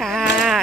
ค่ะ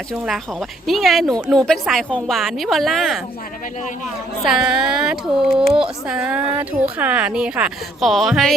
ช่วงลาของหวานนี่ไงหนูหนูเป็นสายของหวานพี่พอลล่า ของหวานเอาไปเลยนี่สาธุสาธุค่ะนี่ค่ะ ขอให้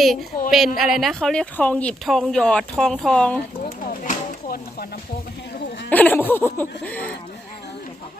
เป็นอะไรนะเขาเรียกทองหยิบทองหยอดทองทองลูกขอเป็นลูกคนขอน้ำโพกไปให้ลูกน้ำพุ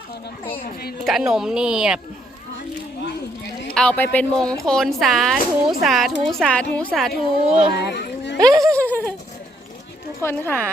ขอน้ำโพกไปให้ลูกขนมเนียบ เอาไปเป็นมงคลสาธุสาธุสาธุสาธุทุกคนค่ะ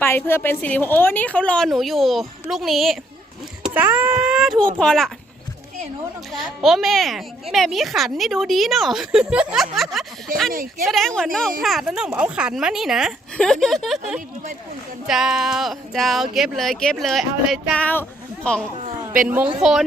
ไปเพื่อเป็นสิริมงคลโอ้นี่เขารอหนูอยู่ ลูกนี้สาธุพอละโอ้แม่ แม่มีขันนี่ดูดีเนาะอันแสดงว่าน้องพลาดแล้วน้องบอกเอาขันมานี่นะ เจ้าเจ้าเก็บเลยเก็บเลยเอาเลยเจ้าของเป็นมงคล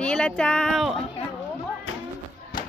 ดีละเจ้า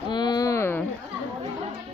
อืม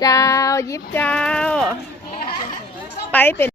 เจ้ายิบเจ้า ไปเป็น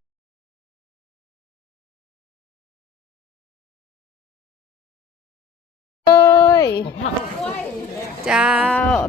เจ้า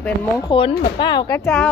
เป็นมงคลหมาเป้าก็เจ้า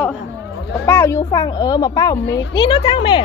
หมาเป้าอยู่ฟังเออหมาเป้ามีนี่เนาะเจ้าแม่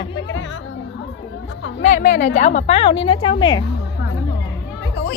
แม่แม่ไหนจะเอาหมาเป้านี่นะเจ้าแม่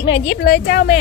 แม่ยิบเลยเจ้าแม่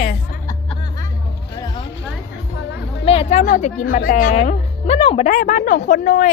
แม่เจ้าน้องจะกินมาแตงนั่นน้องมาได้บ้านน้องคนน้อย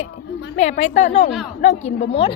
แม่ไปเตอะน้องน้องกินบ่หมด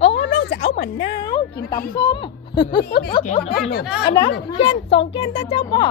โอ้น้องจะเอาหมันนาวกินตำส้มอันนั้นแกนสองแกนตาเจ้าบ่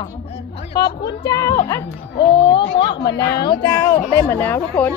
ขอบคุณเจ้าอะโอ้เหมาะมะนาวเจ้าได้มะนาวทุกคน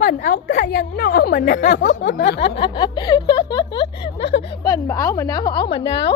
ปั่นเอากะยังน้องเอามะนาวปั่นบ่เอามะนาวเขาเอามะนาว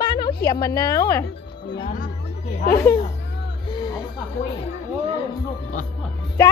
บ้านเขาเขียมมะนาวอะจ้า